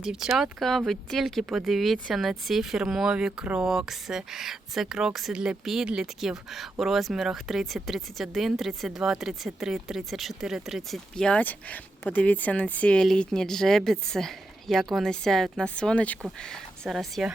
Дівчатка, ви тільки подивіться на ці фірмові крокси. Це крокси для підлітків у розмірах 30, 31, 32, 33, 34, 35. Подивіться на ці елітні джебіці, як вони сяють на сонечку. Зараз я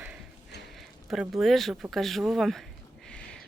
приближу, покажу вам.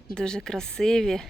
Дуже красиві,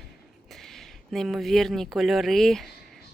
неймовірні кольори,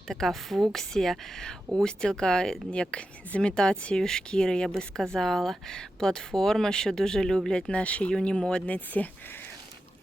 така фуксія, устілка, як з імітацією шкіри, я би сказала. Платформа, що дуже люблять наші юні модниці.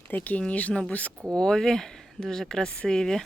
Такі ніжно-бускові, дуже красиві.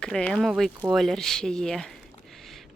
Кремовий колір ще є.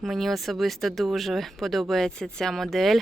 Мені особисто дуже подобається ця модель.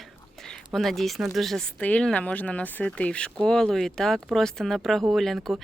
Вона дійсно дуже стильна, можна носити і в школу, і так просто на прогулянку,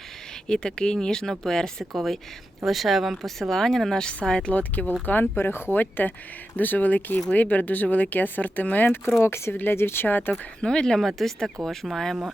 і такий ніжно-персиковий. Лишаю вам посилання на наш сайт Лодки Вулкан. Переходьте. Дуже великий вибір, дуже великий асортимент кроксів для дівчаток. Ну і для матусь також маємо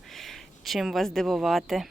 чим вас дивувати.